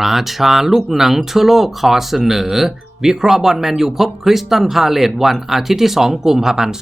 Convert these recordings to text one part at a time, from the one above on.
ราชาลูกหนังทั่วโลกขอเสนอ วิเคราะห์บอลแมนยูพบคริสตันพาเลตวันอาทิตย์ที่ 2 กุมภาพันธ์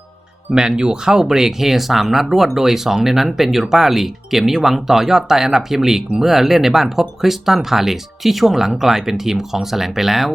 2568 แมนยูเข้าเบรกเฮ 3 นัดรวดโดย 2 ในนั้นเป็นยูโรปาลีก เกมนี้หวังต่อยอดไต่อันดับพรีเมียร์ลีก เมื่อเล่นในบ้านพบคริสตันพาเลสที่ช่วงหลังกลายเป็นทีมของแสลงไปแล้ว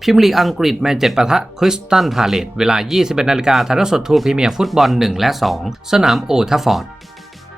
พรีเมียร์ลีกอังกฤษแมนเจ็ดปะทะคริสตันพาเลตเวลา 21นาฬิกาถ่ายทอดสดทูพรีเมียร์ฟุตบอล 1 และ 2 สนามโอทัฟฟอร์ด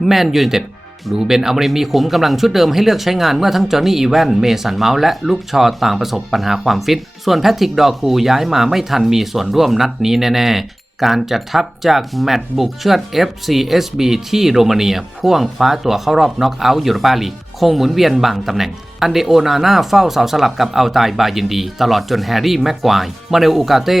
แมนยูนเต็ด รูเบนอมริมีขุมกำลังชุดเดิมให้เลือกใช้งานเมื่อทั้งจอห์นนี่อีแวนเมสันเมาส์และลูกชอต่างประสบปัญหาความฟิต ส่วนแพทริกดอร์คูย้ายมาไม่ทันมีส่วนร่วมนัดนี้แน่ๆ การจัดทัพจากแมตช์บุกเชือด FCSB ที่โรมาเนีย พ่วงคว้าตัวเข้ารอบน็อกเอาท์ยูโรปาลีกคงหมุนเวียนบางตำแหน่ง อันเดโอนาน่าเฝ้าเสาสลับกับเอัลตายบายินดี ตลอดจนแฮร์รี่แม็กควายมาเนลอูกาเต้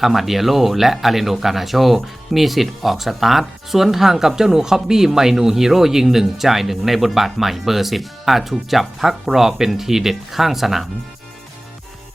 อามาเดียโล และอาเลโนกานาโช มีสิทธิ์ออกสตาร์ท สวนทางกับเจ้าหนูคอบบี้ไมนูฮีโร่ยิงหนึ่งจ่ายหนึ่งในบทบาทใหม่เบอร์ 10 อาจถูกจับพักรอเป็นทีเด็ดข้างสนาม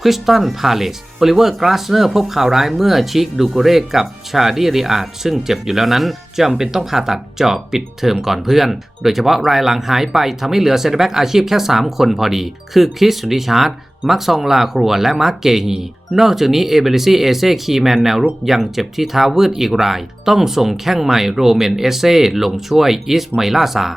คริสตันพาเลสโอลิเวอร์กราสเนอร์พบข่าวร้ายเมื่อชิกดูโกเรกับชาดีริอาดซึ่งเจ็บอยู่แล้วนั้นจำเป็นต้องผ่าตัดเจาะปิดเทอมก่อนเพื่อน โดยเฉพาะรายหลังหายไปทำให้เหลือเซนเตอร์แบ็กอาชีพแค่ 3 คนพอดี คือคริสริชาร์ดมักซองลาครัวและมาร์กเกฮี นอกจากนี้เอเบลิซีเอเซ่คีแมนแนวรุกยังเจ็บที่เท้าวืดอีกราย ต้องส่งแข้งใหม่โรเมนเอเซ่ลงช่วยอิสไมลาซา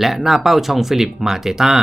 และหน้าเป้าชองฟิลิปมาเตตา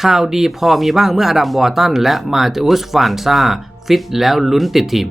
ข่าวดีพอมีบ้างเมื่ออดัมวอร์ตันและมาเตอุสฟานซาฟิตแล้วลุ้นติดทีม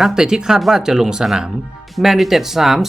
นักเตะที่คาดว่าจะลงสนาม แมนยูเต็ด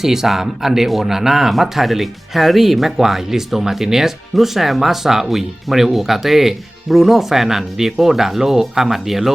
3-4-3 อันเดโอนาน่า มัตไทเดลิก แฮร์รี่ แม็กควลิสโตมาติเนส นุแซมมาซาอุย มาเนลอูกาเต้ บรูโน่แฟนันเดียโกดาโล อามัดเดียโล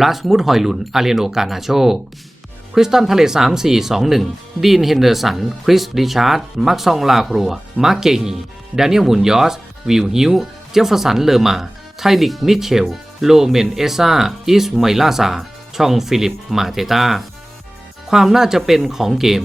ลาสมุดฮอยลุน อาเรโนกานาโชคริสตันพาเลต3-4-2-1 ดีนเฮนเดอร์สัน คริสดิชาร์ด มักซองลาครัว มาร์เกฮี ดานิเอลมุนยอส วิลฮิว เจฟเฟอร์สัน เลอมา ไทลิก มิเชล โลเมนเอซ่า อิสไมลาซา ช่องฟิลิป มาเตตา ความน่าจะเป็นของเกม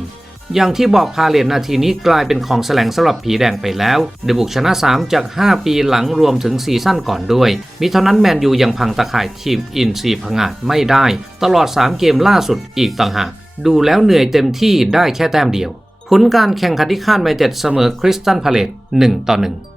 อย่างที่บอกพาเลนนาทีนี้กลายเป็นของแสลงสำหรับผีแดงไปแล้วเดบุกชนะ 3 จาก 5 ปีหลังรวมถึงซีซั่นก่อนด้วย มิเท่านั้นแมนยูยังพังตะข่ายทีมอินซีพงาดไม่ได้ ตลอด 3 เกมล่าสุดอีกต่างหากดูแล้วเหนื่อยเต็มที่ได้แค่แต้มเดียว ผลการแข่งขันที่คาดไม่เด็ดเสมอคริสตันพาเลต1ต่อ1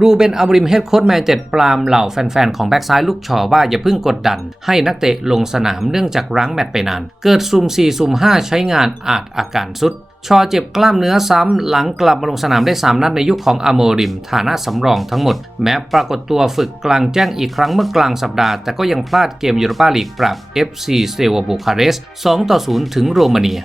รูเบนอัมริมเฮดโค้ชแมนเจ็ดปรามเหล่าแฟนๆ ของแบ็กซ้ายลูกชอว่าอย่าเพิ่งกดดัน ให้นักเตะลงสนามเนื่องจากรั้งแมตช์ไปนาน เกิดซุ่ม4ซุ่ม5 ใช้งานอาจอาการสุด ชอเจ็บกล้ามเนื้อซ้ำหลังกลับมาลงสนามได้ 3 นัดในยุคของอโมริม ฐานะสำรองทั้งหมด แม้ปรากฏตัวฝึกกลางแจ้งอีกครั้งเมื่อกลางสัปดาห์แต่ก็ยังพลาดเกมยูโรปาลีกปรับ FC เซวบูคาเรสต์2ต่อ0ถึงโรมาเนีย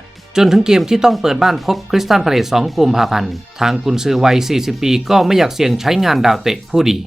จนถึงเกมที่ต้องเปิดบ้านพบคริสตันพาเลต2กุมภาพันธ์ทางกุนซือวัย 40 ปีก็ไม่อยากเสี่ยงใช้งานดาวเตะผู้ดี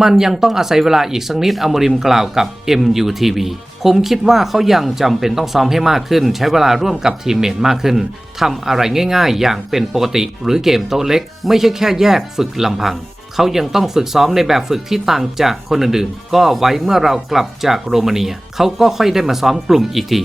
มันยังต้องอาศัยเวลาอีกสักนิดอมริมกล่าวกับ MUTV ผมคิดว่าเขายังจำเป็นต้องซ้อมให้มากขึ้น ใช้เวลาร่วมกับทีมเมทมากขึ้นทำอะไรง่าย ๆ อย่างเป็นปกติหรือเกมโต๊ะเล็ก ไม่ใช่แค่แยกฝึกลำพังเขายังต้องฝึกซ้อมในแบบฝึกที่ต่างจากคนอื่นๆ ก็ไว้เมื่อเรากลับจากโรมาเนีย เขาก็ค่อยได้มาซ้อมกลุ่มอีกที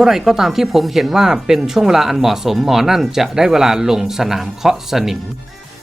มื่อไรก็ตามที่ผมเห็นว่าเป็นช่วงเวลาอันเหมาะสมหมอนั่นจะได้เวลาลงสนามเคาะสนิม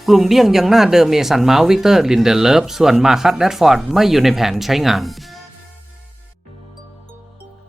กลุ่มเดี้ยงยังหน้าเดิมเมสันเมาส์วิกเตอร์ลินเดเลฟส่วนมาคัตแรดฟอร์ดไม่อยู่ในแผนใช้งาน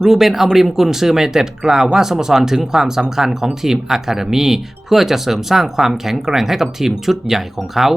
รูเบนอัมริมกุนซือไมเต็ดกล่าวว่าสโมสรถึงความสำคัญของทีมอะคาเดมีเพื่อจะเสริมสร้างความแข็งแกร่งให้กับทีมชุดใหญ่ของเขา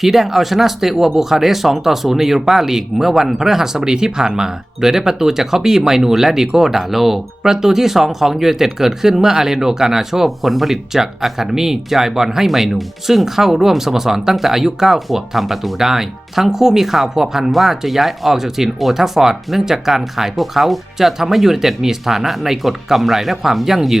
ผีแดงเอาชนะสเตอัวบูคาเรส2ต่อ0ในยูโรปาลีกเมื่อวันพฤหัสบดีที่ผ่านมา โดยได้ประตูจากคอบบี้ไมนูและดิโก้ดาโล ประตูที่ 2 ของยูเนเต็ดเกิดขึ้นเมื่ออาเลโดกานาโชผลผลิตจากอะคาเดมี่จ่ายบอลให้ไมนู ซึ่งเข้าร่วมสโมสรตั้งแต่อายุ 9 ขวบทำประตูได้ ทั้งคู่มีข่าวพัวพันว่าจะย้ายออกจากทีมโอทัฟฟอร์ดเนื่องจากการขายพวกเขาจะทำให้ยูไนเต็ดมีสถานะในกฎกำไรและความยั่งยื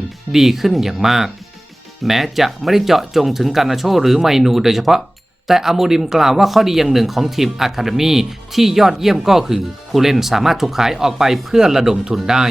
นดีขึ้นอย่างมากแม้จะไม่ได้เจาะจงถึงกานาโชหรือไมนูโดยเฉพาะ แต่อโมริมกล่าวว่าข้อดีอย่างหนึ่งของทีมอะคาเดมีที่ยอดเยี่ยมก็คือ ผู้เล่นสามารถถูกขายออกไปเพื่อระดมทุนได้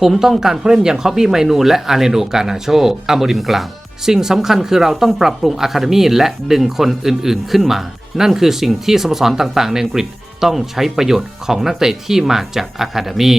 ผมต้องการผู้เล่นอย่างคอบบี้ไมนูและอาเลโดกานาโชอโมริมกล่าว สิ่งสำคัญคือเราต้องปรับปรุงอะคาเดมีและดึงคนอื่นๆขึ้นมา นั่นคือสิ่งที่สโมสรต่างๆ ในอังกฤษต้องใช้ประโยชน์ของนักเตะที่มาจากอะคาเดมี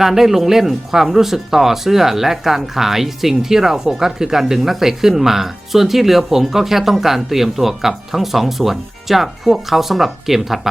การได้ลงเล่นความรู้สึกต่อเสื้อและการขายสิ่งที่เราโฟกัสคือการดึงนักเตะขึ้นมา ส่วนที่เหลือผมก็แค่ต้องการเตรียมตัวกับทั้งสองส่วน จากพวกเขาสำหรับเกมถัดไป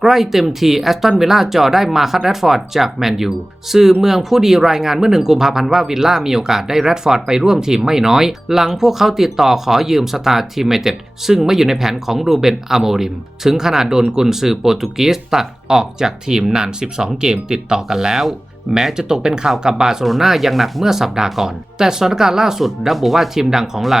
ใกล้เต็มทีแอสตันวิลล่าจอได้มาคัดแรดฟอร์ดจากแมนยูสื่อเมืองผู้ดีรายงานเมื่อหนึ่งกุมภาพันธ์ว่าวิลล่ามีโอกาสได้แรดฟอร์ดไปร่วมทีมไม่น้อย หลังพวกเขาติดต่อขอยืมสตาร์ทีมเมเต็ดซึ่งไม่อยู่ในแผนของรูเบนอโมริม ถึงขนาดโดนกุนซือโปรตุเกสตัดออกจากทีมนาน 12 เกมติดต่อกันแล้ว แม้จะตกเป็นข่าวกับบาร์เซโลนาอย่างหนักเมื่อสัปดาห์ก่อน แต่สถานการณ์ล่าสุดระบุว่าทีมดังของลา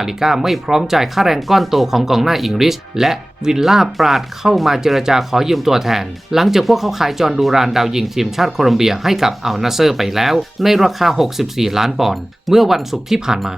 ลิก้าไม่พร้อมจ่ายค่าแรงก้อนโตของกองหน้าอิงริชและวิลล่าปราดเข้ามาเจรจาขอยืมตัวแทน หลังจากพวกเขาขายจอร์ดูรานดาวยิงทีมชาติโคลอมเบียให้กับอัลนาเซอร์ไปแล้ว ในราคา 64 ล้านปอนด์เมื่อวันศุกร์ที่ผ่านมา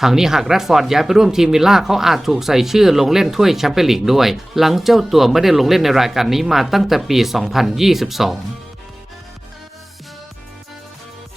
ทางนี้หากแรดฟอร์ดย้ายไปร่วมทีมวิลล่าเขาอาจถูกใส่ชื่อลงเล่นถ้วยแชมเปี้ยนลีกด้วย หลังเจ้าตัวไม่ได้ลงเล่นในรายการนี้มาตั้งแต่ปี 2022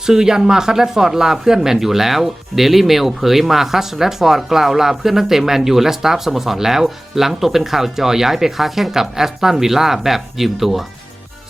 สื่อยันมาคัสแรดฟอร์ดลาเพื่อนแมนยูแล้ว เดลี่เมลเผยมาคัสแรดฟอร์ดกล่าวลาเพื่อนนักเตะแมนยูและสตาฟสโมสรแล้ว หลังตกเป็นข่าวจอย้ายไปค้าแข่งกับแอสตันวิลล่าแบบยืมตัว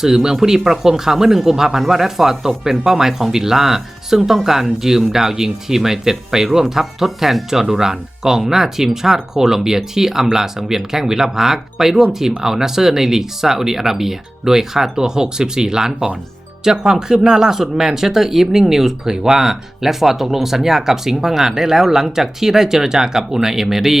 สื่อเมืองผู้ดีประโคมข่าวเมื่อหนึ่งกุมภาพันธ์ว่าแรดฟอร์ดตกเป็นเป้าหมายของวิลล่า ซึ่งต้องการยืมดาวยิงทีมไมเต็ดไปร่วมทัพทดแทนจอร์ดูรานกองหน้าทีมชาติโคลอมเบียที่อำลาสังเวียนแข้งวิลล่าพาร์คไปร่วมทีมเอัลนาเซอร์ในลีกซาอุดิอาระเบีย โดยค่าตัว 64 ล้านปอนด์ จากความคืบหน้าล่าสุดแมนเชสเตอร์อีฟนิ่งนิวส์เผยว่าแรดฟอร์ดตกลงสัญญากับสิงห์พังงาดได้แล้วหลังจากที่ได้เจรจากับอูนายเอเมรี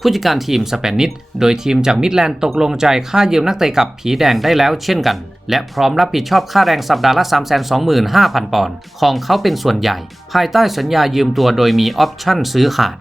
ผู้จัดการทีมสเปนนิดโดยทีมจากมิดแลนด์ตกลงใจค่าเยืมนักเตะกับผีแดงได้แล้วเช่นกัน และพร้อมรับผิดชอบค่าแรงสัปดาห์ละ 325,000 ปอนด์ของเขาเป็นส่วนใหญ่ ภายใต้สัญญายืมตัวโดยมีออปชั่นซื้อขาด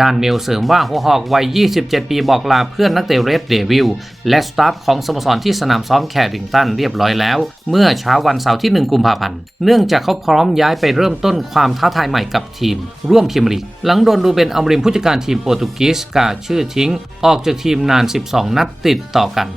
ด้านเมลเสริมว่าหัวหอกวัย 27 ปีบอกลาเพื่อนนักเตะเรดเดวิลและสตาฟของสโมสรที่สนามซ้อมแคริงตันเรียบร้อยแล้ว เมื่อเช้าวันเสาร์ที่ 1 กุมภาพันธ์ เนื่องจากเขาพร้อมย้ายไปเริ่มต้นความท้าทายใหม่กับทีม ร่วมพรีเมียร์ลีก หลังโดนดูเบนอัมริมผู้จัดการทีมโปรตุเกสกาชื่อทิ้ง ออกจากทีมนาน 12 นัดติดต่อกัน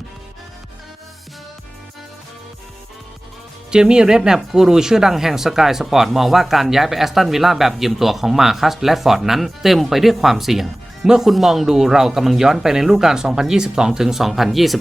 จมี่เรดแนปกูรูชื่อดังแห่งสกายสปอร์ตมองว่าการย้ายไปแอสตันวิลล่าแบบยืมตัวของมาคัสและฟอร์ดนั้นเต็มไปด้วยความเสี่ยง เมื่อคุณมองดูเรากำลังย้อนไปในฤดูกาล 2022 ถึง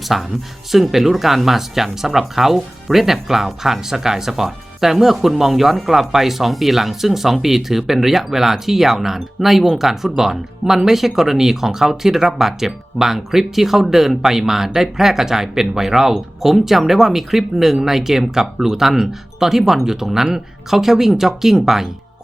2023 ซึ่งเป็นฤดูกาลมหัศจรรย์สำหรับเขาเรดแนปกล่าวผ่านสกายสปอร์ต แต่เมื่อคุณมองย้อนกลับไป 2 ปีหลัง ซึ่ง 2 ปีถือเป็นระยะเวลาที่ยาวนาน ในวงการฟุตบอล มันไม่ใช่กรณีของเขาที่ได้รับบาดเจ็บ บางคลิปที่เขาเดินไปมาได้แพร่กระจายเป็นไวรัล ผมจำได้ว่ามีคลิปหนึ่งในเกมกับลูตัน ตอนที่บอลอยู่ตรงนั้น เขาแค่วิ่งจ็อกกิ้งไป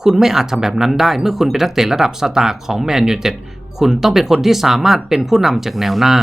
คุณไม่อาจทำแบบนั้นได้ เมื่อคุณเป็นนักเตะระดับสตาร์ของแมนยูเต็ด คุณต้องเป็นคนที่สามารถเป็นผู้นำจากแนวหน้า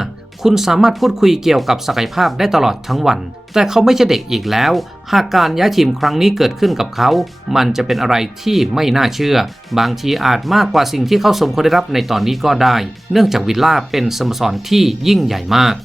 คุณสามารถพูดคุยเกี่ยวกับศักยภาพได้ตลอดทั้งวัน แต่เขาไม่ใช่เด็กอีกแล้ว หากการย้ายทีมครั้งนี้เกิดขึ้นกับเขา มันจะเป็นอะไรที่ไม่น่าเชื่อ บางทีอาจมากกว่าสิ่งที่เขาสมควรได้รับในตอนนี้ก็ได้ เนื่องจากวิลล่าเป็นสโมสรที่ยิ่งใหญ่มาก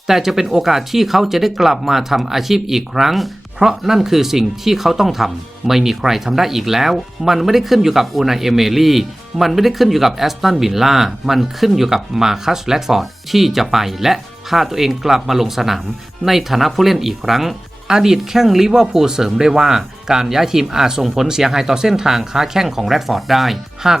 แต่จะเป็นโอกาสที่เขาจะได้กลับมาทำอาชีพอีกครั้ง ราะนั่นคือสิ่งที่เขาต้องทำไม่มีใครทำได้อีกแล้ว มันไม่ได้ขึ้นอยู่กับอูนายเอเมลี่มันไม่ได้ขึ้นอยู่กับแอสตันบิลล่ามันขึ้นอยู่กับมาคัสแรดฟอร์ดที่จะไปและพาตัวเองกลับมาลงสนาม ในฐานะผู้เล่นอีกครั้ง อดีตแข้งลิเวอร์พูลเสริมได้ว่า การย้ายทีมอาจส่งผลเสียหายต่อเส้นทางค้าแข้งของแรดฟอร์ดได้ หาก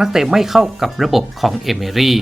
นักเตะไม่เข้ากับระบบของเอเมรี่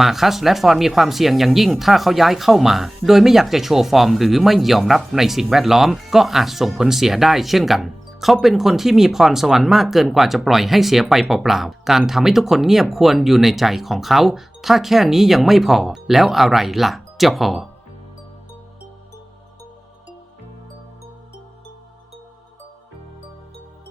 มาคัสแรดฟอร์ดมีความเสี่ยงอย่างยิ่งถ้าเขาย้ายเข้ามา โดยไม่อยากจะโชว์ฟอร์ม หรือไม่ยอมรับในสิ่งแวดล้อม ก็อาจส่งผลเสียได้เช่นกันเขาเป็นคนที่มีพรสวรรค์มากเกินกว่าจะปล่อยให้เสียไปเปล่าๆ การทำให้ทุกคนเงียบควรอยู่ในใจของเขา ถ้าแค่นี้ยังไม่พอ แล้วอะไรล่ะ จะพอ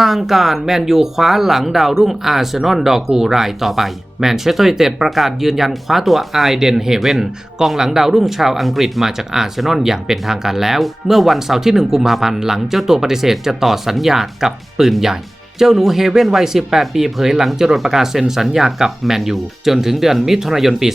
ทางการแมนยูคว้าหลังดาวรุ่งอาร์เซนอลดอกูรายต่อไป แมนเชสเตอร์ยูไนเต็ดประกาศยืนยันคว้าตัวไอเดนเฮเวนกองหลังดาวรุ่งชาวอังกฤษมาจากอาร์เซนอลอย่างเป็นทางการแล้ว เมื่อวันเสาร์ที่ 1 กุมภาพันธ์หลังเจ้าตัวปฏิเสธจะต่อสัญญากับปืนใหญ่เจ้าหนูเฮเว่นวัย 18 ปีเผยหลังจรดประกาศเซ็นสัญญากับแมนยูจนถึงเดือนมิถุนายนปี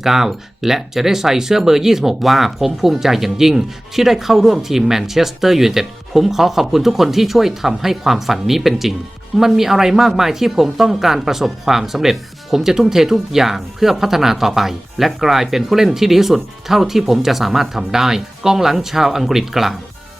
2029 และจะได้ใส่เสื้อเบอร์ 26 ว่าผมภูมิใจอย่างยิ่ง ที่ได้เข้าร่วมทีมแมนเชสเตอร์ยูไนเต็ด ผมขอขอบคุณทุกคนที่ช่วยทำให้ความฝันนี้เป็นจริง มันมีอะไรมากมายที่ผมต้องการประสบความสำเร็จ ผมจะทุ่มเททุกอย่างเพื่อพัฒนาต่อไป และกลายเป็นผู้เล่นที่ดีที่สุด เท่าที่ผมจะสามารถทำได้ กองหลังชาวอังกฤษกล่าว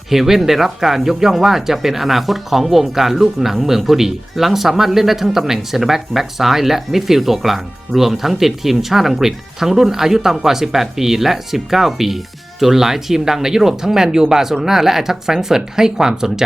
เฮเว่นได้รับการยกย่องว่าจะเป็นอนาคตของวงการลูกหนังเมืองผู้ดี หลังสามารถเล่นได้ทั้งตำแหน่งเซนเตอร์แบ็กแบ็กซ้ายและมิดฟิลด์ตัวกลาง รวมทั้งติดทีมชาติอังกฤษ ทั้งรุ่นอายุต่ำกว่า 18 ปีและ 19 ปี จนหลายทีมดังในยุโรปทั้งแมนยูบาร์เซโลนาและไอทักแฟรงเฟิร์ตให้ความสนใจ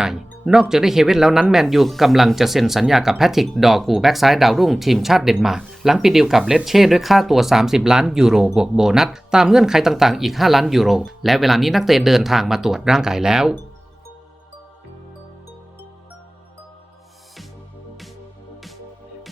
นอกจากได้เฮเวนแล้วนั้นแมนยูกำลังจะเซ็นสัญญากับแพทริกดอร์กูแบ็กซ้ายดาวรุ่งทีมชาติเดนมาร์กหลังปิดดีลกับเลสเช่ด้วยค่าตัว 30 ล้านยูโรบวกโบนัส ตามเงื่อนไขต่างๆ อีก 5 ล้านยูโร และเวลานี้นักเตะเดินทางมาตรวจร่างกายแล้ว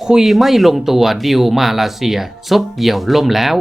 คุยไม่ลงตัวดิวมาเลเซีย ซบเหี่ยวล่มแล้ว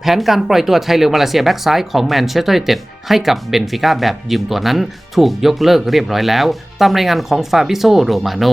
แผนการปล่อยตัวไทยเรือมาเลเซียแบ็กซ้ายของแมนเชสเตอร์ยูไนเต็ดให้กับเบนฟิก้าแบบยืมตัวนั้น ถูกยกเลิกเรียบร้อยแล้ว ตามรายงานของฟาบิโซโรมาโน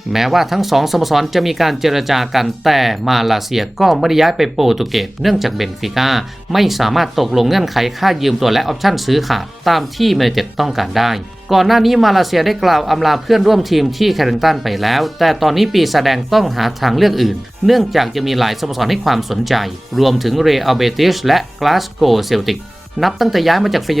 แม้ว่าทั้งสองสโมสรจะมีการเจรจากันแต่มาเลเซียก็ไม่ได้ย้ายไปโปรตุเกสเนื่องจากเบนฟิก้าไม่สามารถตกลงเงื่อนไขค่ายืมตัวและออปชั่นซื้อขาดตามที่แมนเต็ดต้องการได้ ก่อนหน้านี้มาเลเซียได้กล่าวอำลาเพื่อนร่วมทีมที่แคริงตันไปแล้ว แต่ตอนนี้ปีแสดงต้องหาทางเลือกอื่น เนื่องจากจะมีหลายสโมสรให้ความสนใจ รวมถึงเรอัลเบติชและกลาสโกเซลติก นับตั้งแต่ย้ายมาจากเฟย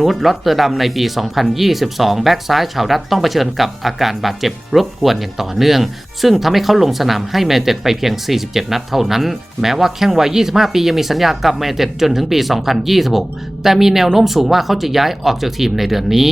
นูดลอตเตอร์ดัมในปี 2022 แบ็กซ้ายชาวดัตต้องเผชิญกับอาการบาดเจ็บรบกวนอย่างต่อเนื่อง ซึ่งทำให้เขาลงสนามให้แมนเต็ดไปเพียง 47 นัดเท่านั้น แม้ว่าแข้งวัย 25 ปียังมีสัญญากับแมนเต็ดจนถึงปี 2026 แต่มีแนวโน้มสูงว่าเขาจะย้ายออกจากทีมในเดือนนี้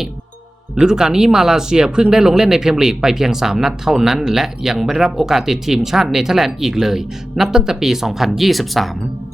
ฤดูกาลนี้มาเลเซียเพิ่งได้ลงเล่นในพรีเมียร์ลีกไปเพียง 3 นัดเท่านั้น และยังไม่ได้รับโอกาสติดทีมชาติเนเธอร์แลนด์อีกเลย นับตั้งแต่ปี 2023